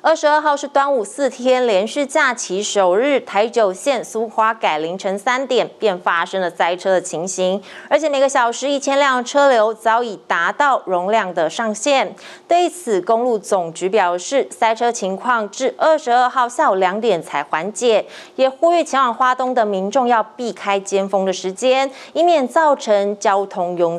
二十二号是端午四天连续假期首日，台九线苏花改凌晨三点便发生了塞车的情形，而且每个小时一千辆车流早已达到容量的上限。对此，公路总局表示，塞车情况至二十二号下午两点才缓解，也呼吁前往花东的民众要避开尖峰的时间，以免造成交通拥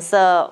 塞。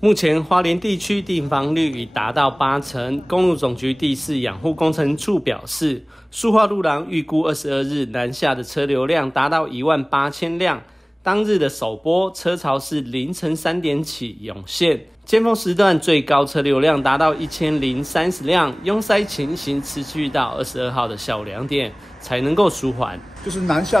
目前花莲地区地房率已达到八成。公路总局第四养护工程处表示，树化路廊预估二十二日南下的车流量达到一万八千辆。当日的首波车潮是凌晨三点起涌现，尖峰时段最高车流量达到一千零三十辆，拥塞情形持续到二十二号的下午两点才能够舒缓。就是南下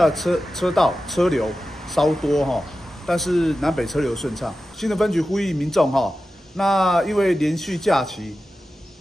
的车车道车流稍多哈。但是南北车流顺畅，新的分局呼吁民众哈，那因为连续假期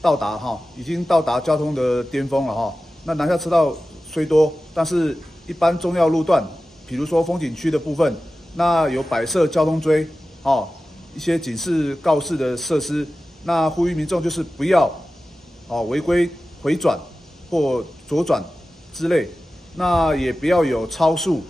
到达哈，已经到达交通的巅峰了哈。那南下车道虽多，但是一般重要路段，比如说风景区的部分，那有摆设交通锥哦，一些警示告示的设施，那呼吁民众就是不要哦违规回转或左转之类，那也不要有超速。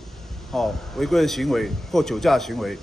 哦，违规的行为或酒驾行为。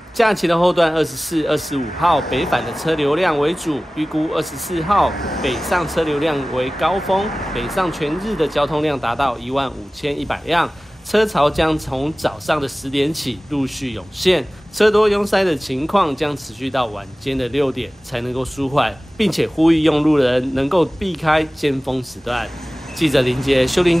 假期的后段，二十四、二十五号北返的车流量为主，预估二十四号北上车流量为高峰，北上全日的交通量达到一万五千一百辆，车潮将从早上的十点起陆续涌现，车多拥塞的情况将持续到晚间的六点才能够舒缓，并且呼吁用路人能够避开尖峰时段。记者林杰修林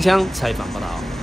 枪采访报道。